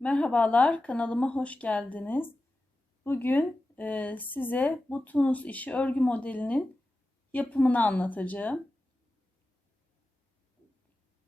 Merhabalar, kanalıma hoş geldiniz. Bugün e, size bu Tunus işi örgü modelinin yapımını anlatacağım.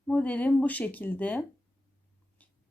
Modelim bu şekilde.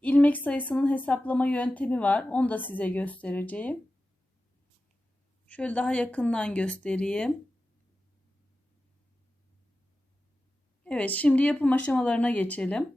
İlmek sayısının hesaplama yöntemi var. Onu da size göstereceğim. Şöyle daha yakından göstereyim. Evet, şimdi yapım aşamalarına geçelim.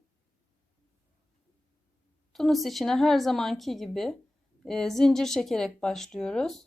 Tunus içine her zamanki gibi e, zincir çekerek başlıyoruz.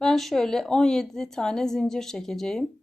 Ben şöyle 17 tane zincir çekeceğim.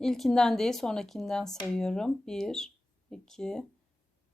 İlkinden değil sonrakinden sayıyorum. 1, 2,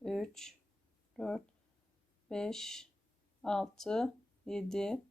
3, 4, 5, 6, 7,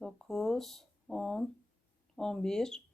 9, 10, 11,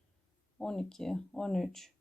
12, 13,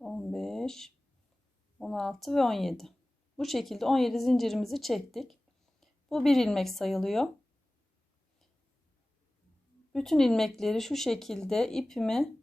15, 16 ve 17. Bu şekilde 17 zincirimizi çektik. Bu bir ilmek sayılıyor. Bütün ilmekleri şu şekilde ipimi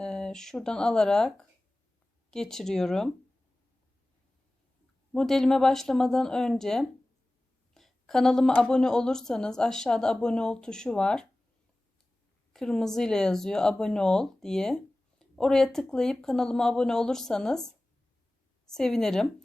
e, şuradan alarak geçiriyorum. Modelime başlamadan önce kanalıma abone olursanız aşağıda abone ol tuşu var. Kırmızı ile yazıyor abone ol diye. Oraya tıklayıp kanalıma abone olursanız sevinirim.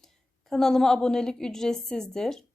Kanalıma abonelik ücretsizdir.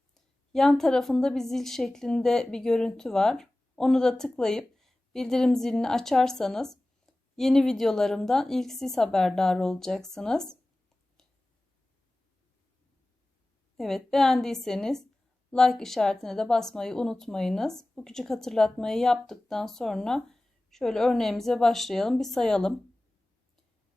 Yan tarafında bir zil şeklinde bir görüntü var. Onu da tıklayıp bildirim zilini açarsanız yeni videolarımdan ilk siz haberdar olacaksınız. Evet beğendiyseniz like işaretine de basmayı unutmayınız. Bu küçük hatırlatmayı yaptıktan sonra şöyle örneğimize başlayalım. Bir sayalım.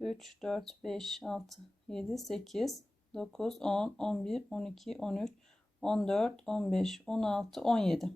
3, 4, 5, 6, 7, 8, 9, 10, 11, 12, 13, 14, 15, 16, 17.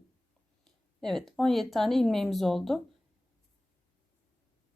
Evet 17 tane ilmeğimiz oldu.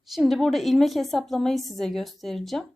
Şimdi burada ilmek hesaplamayı size göstereceğim.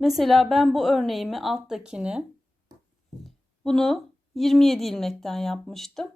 Mesela ben bu örneğimi alttakini bunu 27 ilmekten yapmıştım.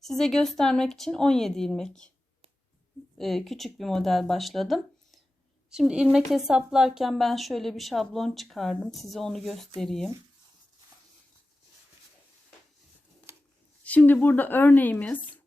Size göstermek için 17 ilmek e, küçük bir model başladım. Şimdi ilmek hesaplarken ben şöyle bir şablon çıkardım. Size onu göstereyim. Şimdi burada örneğimiz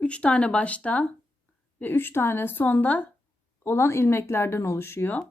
3 tane başta ve 3 tane sonda olan ilmeklerden oluşuyor.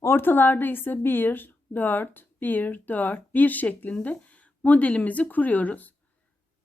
Ortalarda ise 1, 4, 1, 4, 1 şeklinde modelimizi kuruyoruz.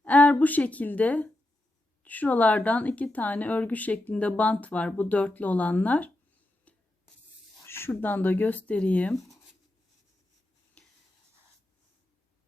Eğer bu şekilde şuralardan iki tane örgü şeklinde bant var bu dörtlü olanlar. Şuradan da göstereyim.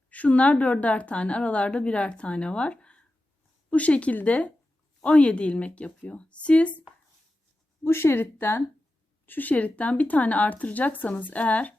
Şunlar dörder tane. Aralarda birer tane var. Bu şekilde 17 ilmek yapıyor. Siz bu şeritten şu şeritten bir tane artıracaksanız eğer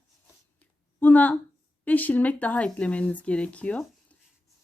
buna 5 ilmek daha eklemeniz gerekiyor.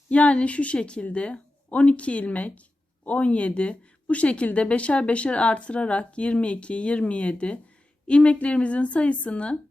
Yani şu şekilde 12 ilmek 17 bu şekilde beşer beşer artırarak 22 27 ilmeklerimizin sayısını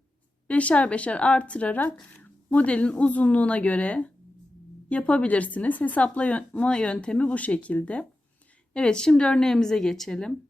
beşer beşer artırarak modelin uzunluğuna göre yapabilirsiniz. Hesaplama yöntemi bu şekilde. Evet şimdi örneğimize geçelim.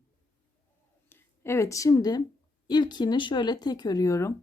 Evet şimdi ilkini şöyle tek örüyorum.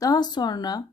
Daha sonra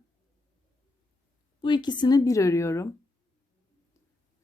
bu ikisini bir örüyorum.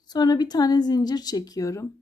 Sonra bir tane zincir çekiyorum.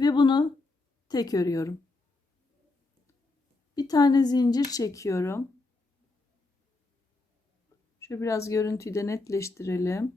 Ve bunu tek örüyorum bir tane zincir çekiyorum. Şöyle biraz görüntüyü de netleştirelim.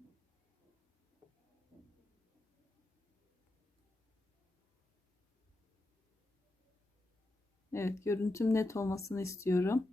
Evet görüntüm net olmasını istiyorum.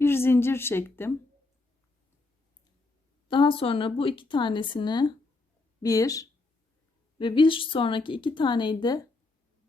Bir zincir çektim. Daha sonra bu iki tanesini bir ve bir sonraki iki taneyi de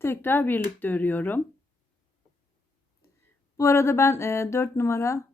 tekrar birlikte örüyorum. Bu arada ben e, 4 numara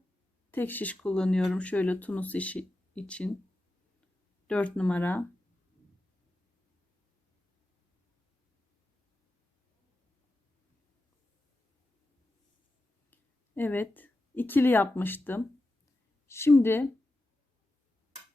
tek şiş kullanıyorum. Şöyle tunus işi için. 4 numara. Evet. ikili yapmıştım. Şimdi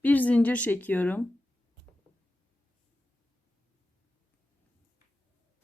bir zincir çekiyorum.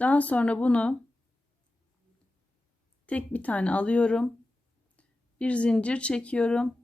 Daha sonra bunu tek bir tane alıyorum. Bir zincir çekiyorum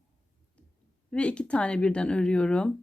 ve iki tane birden örüyorum.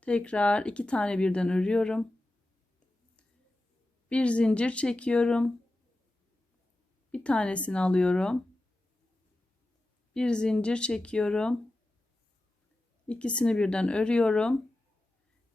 Tekrar iki tane birden örüyorum. Bir zincir çekiyorum. Bir tanesini alıyorum. Bir zincir çekiyorum. İkisini birden örüyorum.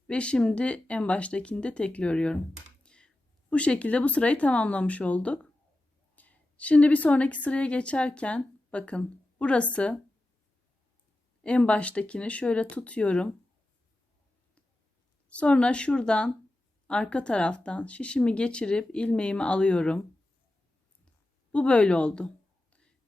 Ve şimdi en baştakini de tekli örüyorum. Bu şekilde bu sırayı tamamlamış olduk. Şimdi bir sonraki sıraya geçerken bakın burası en baştakini şöyle tutuyorum. Sonra şuradan arka taraftan şişimi geçirip ilmeğimi alıyorum. Bu böyle oldu.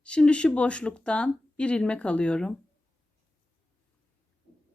Şimdi şu boşluktan bir ilmek alıyorum.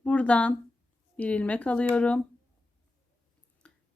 Buradan bir ilmek alıyorum.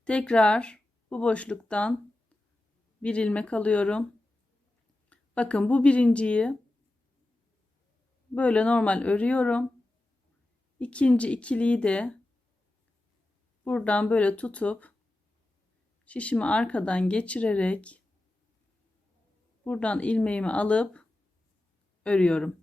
Tekrar bu boşluktan bir ilmek alıyorum. Bakın bu birinciyi böyle normal örüyorum. İkinci ikiliyi de buradan böyle tutup şişimi arkadan geçirerek buradan ilmeğimi alıp örüyorum.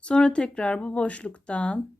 Sonra tekrar bu boşluktan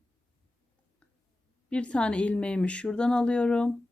bir tane ilmeğimi şuradan alıyorum.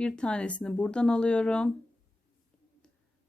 Bir tanesini buradan alıyorum.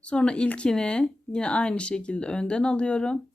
Sonra ilkini yine aynı şekilde önden alıyorum.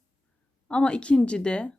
Ama ikinci de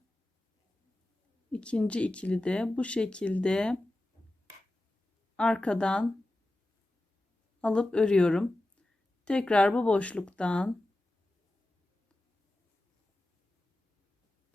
ikinci ikili de bu şekilde arkadan alıp örüyorum. Tekrar bu boşluktan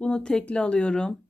bunu tekli alıyorum.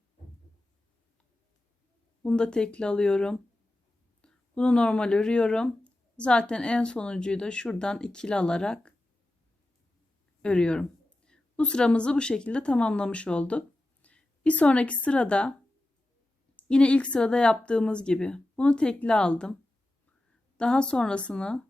Bunu da tekli alıyorum. Bunu normal örüyorum. Zaten en sonuncuyu da şuradan ikili alarak örüyorum. Bu sıramızı bu şekilde tamamlamış olduk. Bir sonraki sırada yine ilk sırada yaptığımız gibi bunu tekli aldım. Daha sonrasını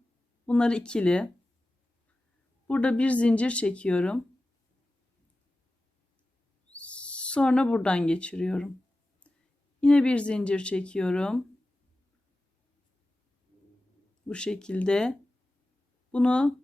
bunları ikili. Burada bir zincir çekiyorum. Sonra buradan geçiriyorum. Yine bir zincir çekiyorum. Bu şekilde bunu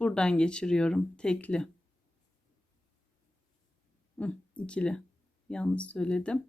buradan geçiriyorum tekli. İkili. Yanlış söyledim.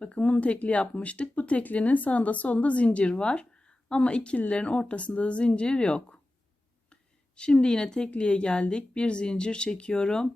Bakın bunu tekli yapmıştık. Bu teklinin sağında solunda zincir var. Ama ikililerin ortasında zincir yok. Şimdi yine tekliye geldik. Bir zincir çekiyorum.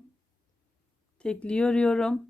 Tekli örüyorum.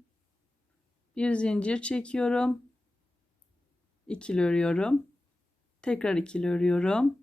Bir zincir çekiyorum. İkili örüyorum. Tekrar ikili örüyorum.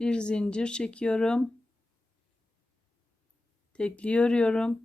Bir zincir çekiyorum. Tekli örüyorum.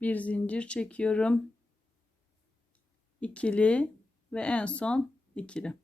Bir zincir çekiyorum. İkili ve en son ikili.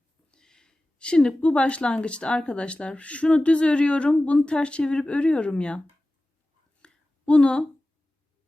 Şimdi bu başlangıçta arkadaşlar şunu düz örüyorum. Bunu ters çevirip örüyorum ya. Bunu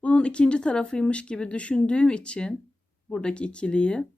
bunun ikinci tarafıymış gibi düşündüğüm için buradaki ikiliyi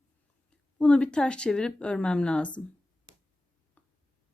bunu bir ters çevirip örmem lazım.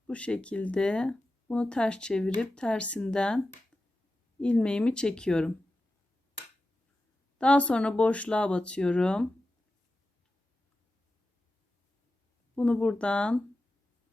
Bu şekilde bunu ters çevirip tersinden ilmeğimi çekiyorum. Daha sonra boşluğa batıyorum. Bunu buradan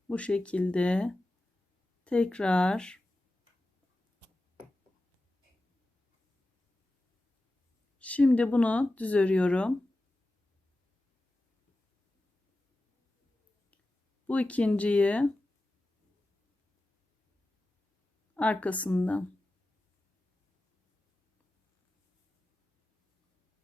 bu şekilde tekrar Şimdi bunu düz örüyorum. Bu ikinciyi arkasından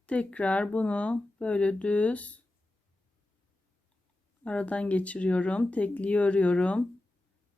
tekrar bunu böyle düz aradan geçiriyorum. Tekliği örüyorum.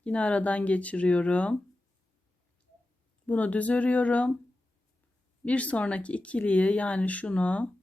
Yine aradan geçiriyorum. Bunu düz örüyorum. Bir sonraki ikiliyi yani şunu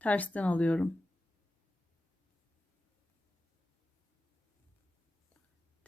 tersten alıyorum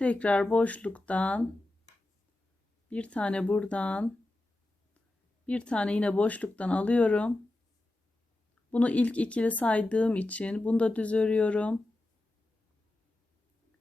tekrar boşluktan bir tane buradan bir tane yine boşluktan alıyorum. Bunu ilk ikili saydığım için bunu da düz örüyorum.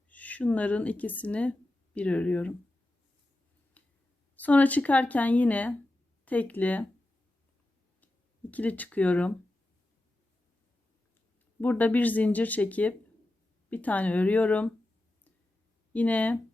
Şunların ikisini bir örüyorum. Sonra çıkarken yine tekli ikili çıkıyorum. Burada bir zincir çekip bir tane örüyorum Yine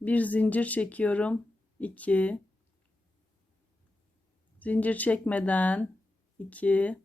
Bir zincir çekiyorum. 2 Zincir çekmeden 2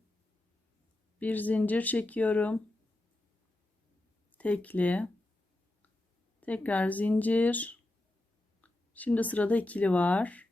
Bir zincir çekiyorum. Tekli. Tekrar zincir. Şimdi sırada ikili var.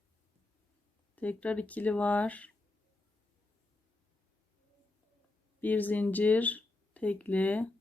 Tekrar ikili var. Bir zincir tekli.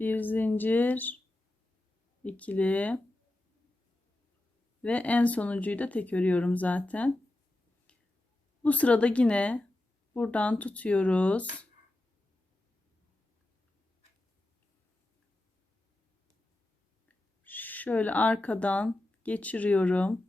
Bir zincir ikili ve en sonuncuyu da tek örüyorum zaten. Bu sırada yine buradan tutuyoruz. Şöyle arkadan geçiriyorum.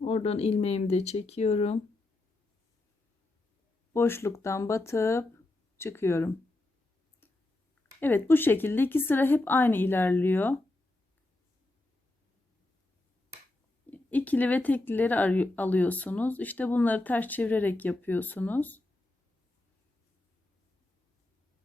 Oradan ilmeğimi de çekiyorum. Boşluktan batıp çıkıyorum. Evet bu şekilde iki sıra hep aynı ilerliyor. ikili ve teklileri alıyorsunuz. İşte bunları ters çevirerek yapıyorsunuz.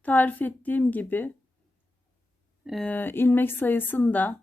Tarif ettiğim gibi e, ilmek sayısında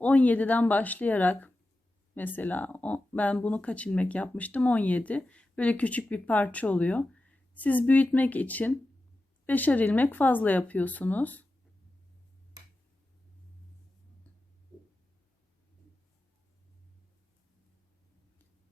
17'den başlayarak mesela ben bunu kaç ilmek yapmıştım 17 böyle küçük bir parça oluyor siz büyütmek için 5'er ilmek fazla yapıyorsunuz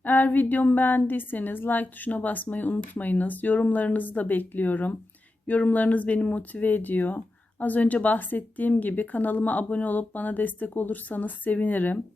Eğer videomu beğendiyseniz like tuşuna basmayı unutmayınız. Yorumlarınızı da bekliyorum. Yorumlarınız beni motive ediyor. Az önce bahsettiğim gibi kanalıma abone olup bana destek olursanız sevinirim.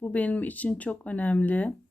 Bu benim için çok önemli.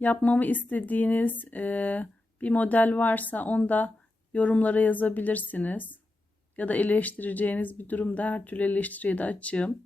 Yapmamı istediğiniz e, bir model varsa onu da yorumlara yazabilirsiniz. Ya da eleştireceğiniz bir durumda her türlü eleştiriye de açığım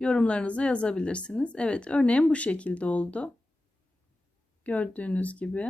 yorumlarınızı yazabilirsiniz. Evet örneğin bu şekilde oldu. Gördüğünüz gibi.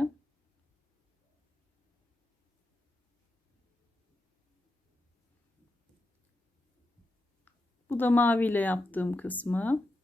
Bu da maviyle yaptığım kısmı.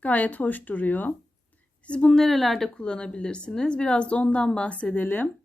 Gayet hoş duruyor. Siz bunu nerelerde kullanabilirsiniz? Biraz da ondan bahsedelim.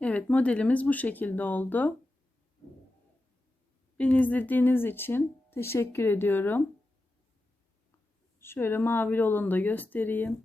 Evet modelimiz bu şekilde oldu. Beni izlediğiniz için teşekkür ediyorum. Şöyle mavi olanı da göstereyim.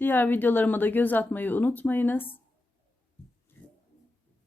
Diğer videolarıma da göz atmayı unutmayınız.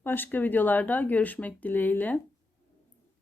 Başka videolarda görüşmek dileğiyle.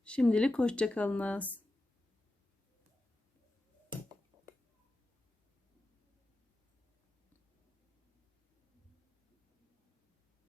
Şimdilik hoşçakalınız.